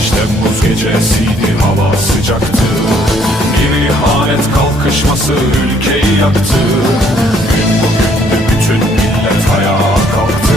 15 Temmuz gecesiydi hava sıcaktı. Bir ihanet kalkışması ülkeyi yaktı. Gün bugündü bütün millet ayağa kalktı.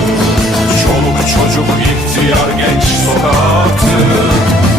Çoluk çocuk ihtiyar genç sokağa attı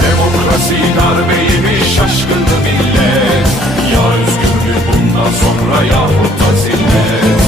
Demokrasi darbeyimi şaşkındı millet. Ya özgürlük bundan sonra yahut da zillet.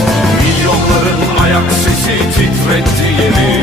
Milyonların ayak sesi titretti yeri